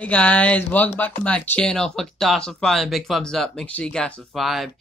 Hey guys, welcome back to my channel. Fucking awesome fun, big thumbs up. Make sure you guys subscribe.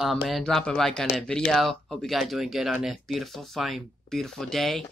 Um, and drop a like on that video. Hope you guys doing good on this beautiful, fine, beautiful day.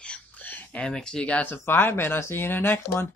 And make sure you guys subscribe, and I'll see you in the next one.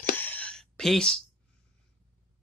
Peace.